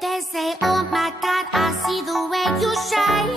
They say, oh my God, I see the way you shine.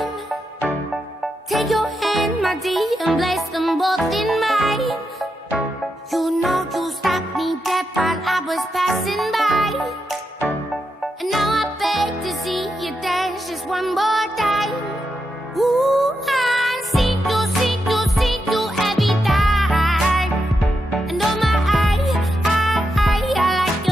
Take your hand, my dear, and bless them both in mine.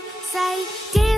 say,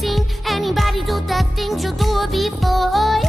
seen anybody do the things you do before.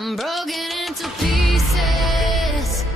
I'm broken into pieces,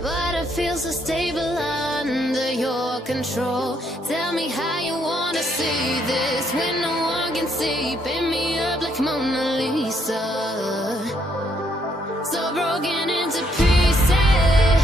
but I feel so stable under your control. Tell me how you wanna see this when no one can see. Paint me up like Mona Lisa. So broken into pieces,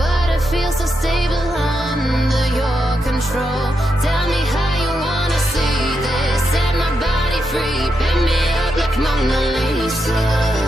but I feel so stable under your control. Tell me how you wanna see this. Set my body free. Paint me Mona Lisa.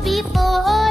before.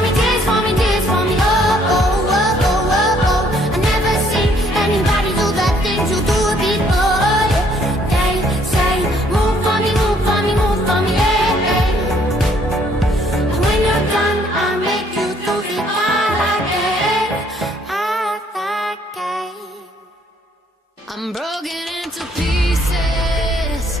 I'm broken into pieces,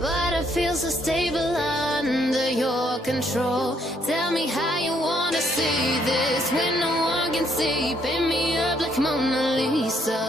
but I feel so stable under your control. Tell me how you wanna see this when no one can see. Paint me up like Mona Lisa.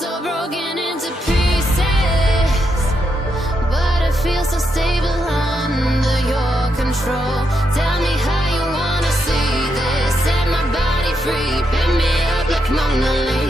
So broken into pieces, but I feel so stable under your control. Tell me how you wanna see this. Set my body free. Paint me up like Mona Lisa.